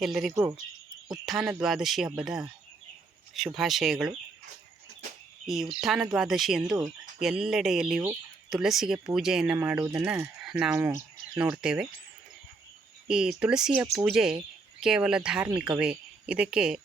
ಎಲ್ಲರಿಗೂ ಉತ್ಥಾನ ದ್ವಾದಶಿ ಹಬ್ಬದ ಶುಭಾಶಯಗಳು. ಈ ಉತ್ಥಾನ ದ್ವಾದಶಿಯಂದು ಎಲ್ಲೆಡೆಯಲ್ಲಿಯೂ ತುಳಸಿಗೆ ಪೂಜೆಯನ್ನು ಮಾಡುವುದನ್ನು ನಾವು ನೋಡ್ತೇವೆ. ಈ ತುಳಸಿಯ ಪೂಜೆ ಕೇವಲ ಧಾರ್ಮಿಕವೇ, ಇದಕ್ಕೆ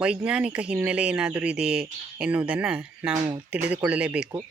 ವೈಜ್ಞಾನಿಕ ಹಿನ್ನೆಲೆ ಏನಾದರೂ ಇದೆಯೇ ಎನ್ನುವುದನ್ನು ನಾವು ತಿಳಿದುಕೊಳ್ಳಲೇಬೇಕು.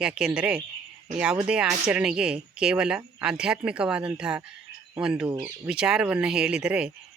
ಯಾಕೆಂದರೆ ಯಾವುದೇ ಆಚರಣೆಗೆ ಕೇವಲ ಆಧ್ಯಾತ್ಮಿಕವಾದಂಥ ಒಂದು ವಿಚಾರವನ್ನು ಹೇಳಿದರೆ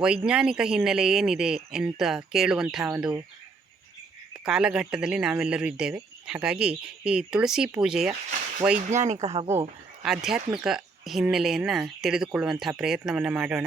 ವೈಜ್ಞಾನಿಕ ಹಿನ್ನೆಲೆ ಏನಿದೆ ಅಂತ ಕೇಳುವಂಥ ಒಂದು ಕಾಲಘಟ್ಟದಲ್ಲಿ ನಾವೆಲ್ಲರೂ ಇದ್ದೇವೆ. ಹಾಗಾಗಿ ಈ ತುಳಸಿ ಪೂಜೆಯ ವೈಜ್ಞಾನಿಕ ಹಾಗೂ ಆಧ್ಯಾತ್ಮಿಕ ಹಿನ್ನೆಲೆಯನ್ನು ತಿಳಿದುಕೊಳ್ಳುವಂಥ ಪ್ರಯತ್ನವನ್ನು ಮಾಡೋಣ.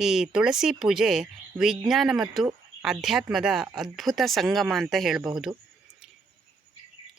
ಈ ತುಳಸಿ ಪೂಜೆ ವಿಜ್ಞಾನ ಮತ್ತು ಅಧ್ಯಾತ್ಮದ ಅದ್ಭುತ ಸಂಗಮ ಅಂತ ಹೇಳಬಹುದು.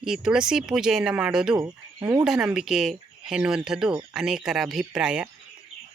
ಈ ತುಳಸಿ ಪೂಜೆಯನ್ನು ಮಾಡೋದು ಮೂಢನಂಬಿಕೆ ಎನ್ನುವಂಥದ್ದು ಅನೇಕರ ಅಭಿಪ್ರಾಯ.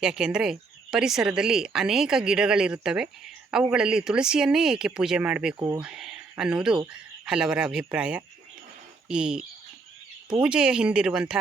ಯಾಕೆಂದರೆ ಪರಿಸರದಲ್ಲಿ ಅನೇಕ ಗಿಡಗಳಿರುತ್ತವೆ. ಅವುಗಳಲ್ಲಿ ತುಳಸಿಯನ್ನೇ ಏಕೆ ಪೂಜೆ ಮಾಡಬೇಕು ಅನ್ನುವುದು ಹಲವರ ಅಭಿಪ್ರಾಯ. ಈ ಪೂಜೆಯ ಹಿಂದಿರುವಂಥ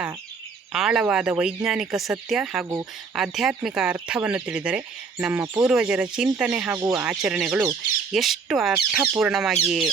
ಆಳವಾದ ವೈಜ್ಞಾನಿಕ ಸತ್ಯ ಹಾಗೂ ಆಧ್ಯಾತ್ಮಿಕ ಅರ್ಥವನ್ನು ತಿಳಿದರೆ ನಮ್ಮ ಪೂರ್ವಜರ ಚಿಂತನೆ ಹಾಗೂ ಆಚರಣೆಗಳು ಎಷ್ಟು ಅರ್ಥಪೂರ್ಣವಾಗಿ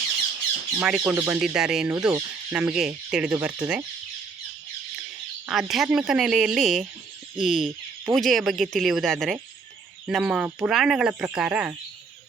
ಮಾಡಿಕೊಂಡು ಬಂದಿದ್ದಾರೆ ಎನ್ನುವುದು ನಮಗೆ ತಿಳಿದು ಬರ್ತದೆ. ಆಧ್ಯಾತ್ಮಿಕ ನೆಲೆಯಲ್ಲಿ ಈ ಪೂಜೆಯ ಬಗ್ಗೆ ತಿಳಿಯುವುದಾದರೆ ನಮ್ಮ ಪುರಾಣಗಳ ಪ್ರಕಾರ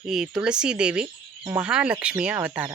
ಈ ತುಳಸಿ ದೇವಿ ಮಹಾಲಕ್ಷ್ಮಿಯ ಅವತಾರ.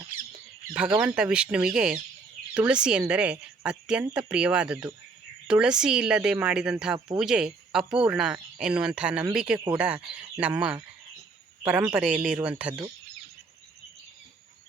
ಭಗವಂತ ವಿಷ್ಣುವಿಗೆ ತುಳಸಿ ಎಂದರೆ ಅತ್ಯಂತ ಪ್ರಿಯವಾದದ್ದು. ತುಳಸಿ ಇಲ್ಲದೆ ಮಾಡಿದಂತಹ ಪೂಜೆ ಅಪೂರ್ಣ ಎನ್ನುವಂಥ ನಂಬಿಕೆ ಕೂಡ ನಮ್ಮ ಪರಂಪರೆಯಲ್ಲಿ ಇರುವಂಥದ್ದು.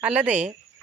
ಅಲ್ಲದೆ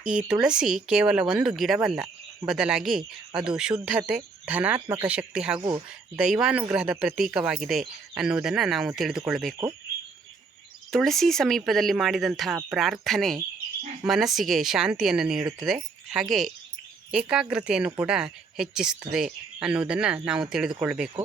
ಈ ತುಳಸಿ ಕೇವಲ ಒಂದು ಗಿಡವಲ್ಲ ಬದಲಾಗಿ ಅದು ಶುದ್ಧತೆ, ಧನಾತ್ಮಕ ಶಕ್ತಿ ಹಾಗೂ ದೈವಾನುಗ್ರಹದ ಪ್ರತೀಕವಾಗಿದೆ ಅನ್ನುವುದನ್ನು ನಾವು ತಿಳಿದುಕೊಳ್ಳಬೇಕು. ತುಳಸಿ ಸಮೀಪದಲ್ಲಿ ಮಾಡಿದಂಥ ಪ್ರಾರ್ಥನೆ ಮನಸ್ಸಿಗೆ ಶಾಂತಿಯನ್ನು ನೀಡುತ್ತದೆ, ಹಾಗೆ ಏಕಾಗ್ರತೆಯನ್ನು ಕೂಡ ಹೆಚ್ಚಿಸುತ್ತದೆ ಅನ್ನುವುದನ್ನು ನಾವು ತಿಳಿದುಕೊಳ್ಳಬೇಕು.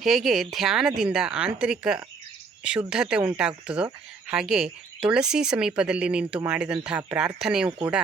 ಹೇಗೆ ಧ್ಯಾನದಿಂದ ಆಂತರಿಕ ಶುದ್ಧತೆ ಉಂಟಾಗುತ್ತದೋ ಹಾಗೆ ತುಳಸಿ ಸಮೀಪದಲ್ಲಿ ನಿಂತು ಮಾಡಿದಂತಹ ಪ್ರಾರ್ಥನೆಯೂ ಕೂಡ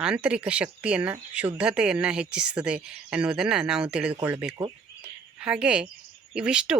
ಆಂತರಿಕ ಶಕ್ತಿಯನ್ನು, ಶುದ್ಧತೆಯನ್ನು ಹೆಚ್ಚಿಸ್ತದೆ ಅನ್ನೋದನ್ನು ನಾವು ತಿಳಿದುಕೊಳ್ಳಬೇಕು. ಹಾಗೆ ಇವಿಷ್ಟು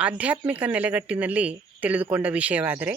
ಆಧ್ಯಾತ್ಮಿಕ ನೆಲೆಗಟ್ಟಿನಲ್ಲಿ ತಿಳಿದುಕೊಂಡ ವಿಷಯವಾದರೆ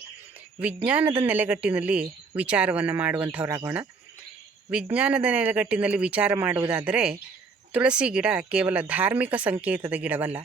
ವಿಜ್ಞಾನದ ನೆಲೆಗಟ್ಟಿನಲ್ಲಿ ವಿಚಾರವನ್ನು ಮಾಡುವಂಥವರಾಗೋಣ. ವಿಜ್ಞಾನದ ನೆಲೆಗಟ್ಟಿನಲ್ಲಿ ವಿಚಾರ ಮಾಡುವುದಾದರೆ ತುಳಸಿ ಗಿಡ ಕೇವಲ ಧಾರ್ಮಿಕ ಸಂಕೇತದ ಗಿಡವಲ್ಲ,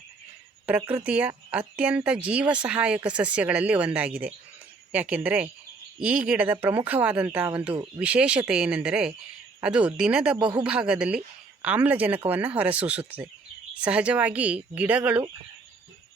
ಪ್ರಕೃತಿಯ ಅತ್ಯಂತ ಜೀವ ಸಹಾಯಕ ಸಸ್ಯಗಳಲ್ಲಿ ಒಂದಾಗಿದೆ. ಯಾಕೆಂದರೆ ಈ ಗಿಡದ ಪ್ರಮುಖವಾದಂಥ ಒಂದು ವಿಶೇಷತೆ ಏನೆಂದರೆ ಅದು ದಿನದ ಬಹುಭಾಗದಲ್ಲಿ ಆಮ್ಲಜನಕವನ್ನು ಹೊರಸೂಸುತ್ತದೆ. ಸಹಜವಾಗಿ ಗಿಡಗಳು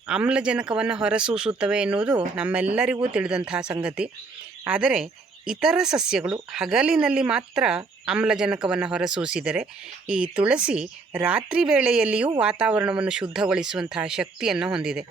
ಆಮ್ಲಜನಕವನ್ನು ಹೊರಸೂಸುತ್ತವೆ ಎನ್ನುವುದು ನಮ್ಮೆಲ್ಲರಿಗೂ ತಿಳಿದಂತಹ ಸಂಗತಿ. ಆದರೆ ಇತರ ಸಸ್ಯಗಳು ಹಗಲಿನಲ್ಲಿ ಮಾತ್ರ ಆಮ್ಲಜನಕವನ್ನು ಹೊರಸೂಸಿದರೆ ಈ ತುಳಸಿ ರಾತ್ರಿ ವೇಳೆಯಲ್ಲಿಯೂ ವಾತಾವರಣವನ್ನು ಶುದ್ಧಗೊಳಿಸುವಂತಹ ಶಕ್ತಿಯನ್ನು ಹೊಂದಿದೆ.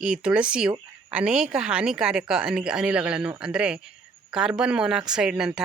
ಈ ತುಳಸಿಯು ಅನೇಕ ಹಾನಿಕಾರಕ ಅನಿ, ಅನಿಲಗಳನ್ನು, ಅಂದರೆ ಕಾರ್ಬನ್ ಮೊನಾಕ್ಸೈಡ್ನಂಥ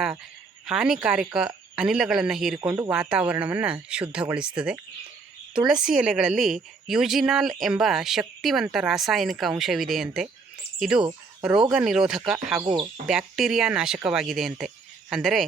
ಹಾನಿಕಾರಕ ಅನಿಲಗಳನ್ನು ಹೀರಿಕೊಂಡು ವಾತಾವರಣವನ್ನು ಶುದ್ಧಗೊಳಿಸ್ತದೆ. ತುಳಸಿ ಎಲೆಗಳಲ್ಲಿ ಯೂಜಿನಾಲ್ ಎಂಬ ಶಕ್ತಿವಂತ ರಾಸಾಯನಿಕ ಅಂಶವಿದೆಯಂತೆ. ಇದು ರೋಗ ನಿರೋಧಕ ಹಾಗೂ ಬ್ಯಾಕ್ಟೀರಿಯಾ ನಾಶಕವಾಗಿದೆಯಂತೆ. ಅಂದರೆ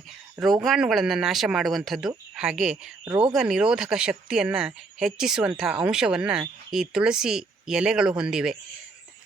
ರೋಗಾಣುಗಳನ್ನು ನಾಶ ಮಾಡುವಂಥದ್ದು ಹಾಗೆ ರೋಗ ನಿರೋಧಕ ಶಕ್ತಿಯನ್ನು ಹೆಚ್ಚಿಸುವಂಥ ಅಂಶವನ್ನು ಈ ತುಳಸಿ ಎಲೆಗಳು ಹೊಂದಿವೆ.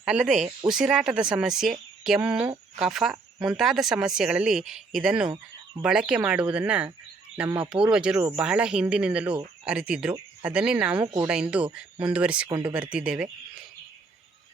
ಅಲ್ಲದೆ ಉಸಿರಾಟದ ಸಮಸ್ಯೆ, ಕೆಮ್ಮು, ಕಫ ಮುಂತಾದ ಸಮಸ್ಯೆಗಳಲ್ಲಿ ಇದನ್ನು ಬಳಕೆ ಮಾಡುವುದನ್ನು ನಮ್ಮ ಪೂರ್ವಜರು ಬಹಳ ಹಿಂದಿನಿಂದಲೂ ಅರಿತಿದ್ದರು ಅದನ್ನೇ ನಾವು ಕೂಡ ಇಂದು ಮುಂದುವರಿಸಿಕೊಂಡು ಬರ್ತಿದ್ದೇವೆ.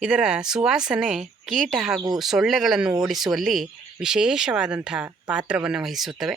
ಇದರ ಸುವಾಸನೆ, ಕೀಟ ಹಾಗೂ ಸೊಳ್ಳೆಗಳನ್ನು ಓಡಿಸುವಲ್ಲಿ ವಿಶೇಷವಾದಂಥ ಪಾತ್ರವನ್ನು ವಹಿಸುತ್ತವೆ.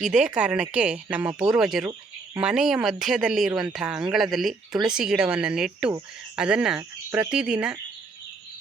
ಇದೇ ಕಾರಣಕ್ಕೆ ನಮ್ಮ ಪೂರ್ವಜರು ಮನೆಯ ಮಧ್ಯದಲ್ಲಿ ಇರುವಂಥ ಅಂಗಳದಲ್ಲಿ ತುಳಸಿ ಗಿಡವನ್ನು ನೆಟ್ಟು ಅದನ್ನು ಪ್ರತಿದಿನ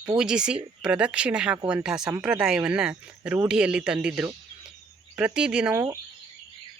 ಪೂಜಿಸಿ ಪ್ರದಕ್ಷಿಣೆ ಹಾಕುವಂತಹ ಸಂಪ್ರದಾಯವನ್ನು ರೂಢಿಯಲ್ಲಿ ತಂದಿದ್ದರು ಪ್ರತಿದಿನವೂ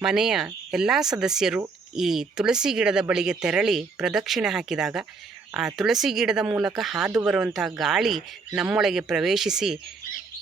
ಮನೆಯ ಎಲ್ಲ ಸದಸ್ಯರು ಈ ತುಳಸಿ ಗಿಡದ ಬಳಿಗೆ ತೆರಳಿ ಪ್ರದಕ್ಷಿಣೆ ಹಾಕಿದಾಗ ಆ ತುಳಸಿ ಗಿಡದ ಮೂಲಕ ಹಾದು ಬರುವಂಥ ಗಾಳಿ ನಮ್ಮೊಳಗೆ ಪ್ರವೇಶಿಸಿ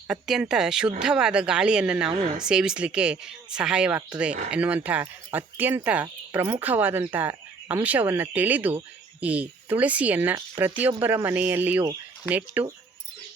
ಅತ್ಯಂತ ಶುದ್ಧವಾದ ಗಾಳಿಯನ್ನು ನಾವು ಸೇವಿಸಲಿಕ್ಕೆ ಸಹಾಯವಾಗ್ತದೆ ಎನ್ನುವಂಥ ಅತ್ಯಂತ ಪ್ರಮುಖವಾದಂಥ ಅಂಶವನ್ನು ತಿಳಿದು ಈ ತುಳಸಿಯನ್ನು ಪ್ರತಿಯೊಬ್ಬರ ಮನೆಯಲ್ಲಿಯೂ ನೆಟ್ಟು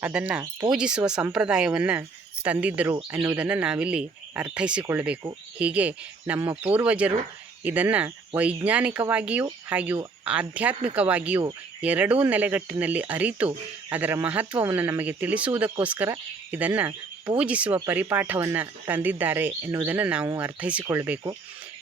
ಅದನ್ನು ಪೂಜಿಸುವ ಸಂಪ್ರದಾಯವನ್ನು ತಂದಿದ್ದರು ಅನ್ನುವುದನ್ನು ನಾವಿಲ್ಲಿ ಅರ್ಥೈಸಿಕೊಳ್ಳಬೇಕು. ಹೀಗೆ ನಮ್ಮ ಪೂರ್ವಜರು ಇದನ್ನು ವೈಜ್ಞಾನಿಕವಾಗಿಯೂ ಹಾಗೆಯೂ ಆಧ್ಯಾತ್ಮಿಕವಾಗಿಯೂ ಎರಡೂ ನೆಲೆಗಟ್ಟಿನಲ್ಲಿ ಅರಿತು ಅದರ ಮಹತ್ವವನ್ನು ನಮಗೆ ತಿಳಿಸುವುದಕ್ಕೋಸ್ಕರ ಇದನ್ನು ಪೂಜಿಸುವ ಪರಿಪಾಠವನ್ನು ತಂದಿದ್ದಾರೆ ಎನ್ನುವುದನ್ನು ನಾವು ಅರ್ಥೈಸಿಕೊಳ್ಳಬೇಕು.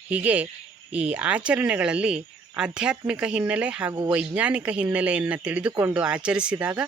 ಹೀಗೆ ಈ ಆಚರಣೆಗಳಲ್ಲಿ ಆಧ್ಯಾತ್ಮಿಕ ಹಿನ್ನೆಲೆ ಹಾಗೂ ವೈಜ್ಞಾನಿಕ ಹಿನ್ನೆಲೆಯನ್ನು ತಿಳಿದುಕೊಂಡು ಆಚರಿಸಿದಾಗ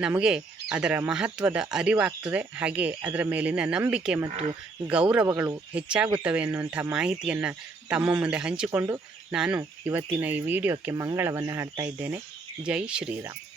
ನಮಗೆ ಅದರ ಮಹತ್ವದ ಅರಿವಾಗ್ತದೆ. ಹಾಗೆ ಅದರ ಮೇಲಿನ ನಂಬಿಕೆ ಮತ್ತು ಗೌರವಗಳು ಹೆಚ್ಚಾಗುತ್ತವೆ ಎನ್ನುವಂಥ ಮಾಹಿತಿಯನ್ನು ತಮ್ಮ ಮುಂದೆ ಹಂಚಿಕೊಂಡು ನಾನು ಇವತ್ತಿನ ಈ ವಿಡಿಯೋಕ್ಕೆ ಮಂಗಳವನ್ನು ಹಾಡ್ತಾ ಇದ್ದೇನೆ. ಜೈ ಶ್ರೀರಾಮ್.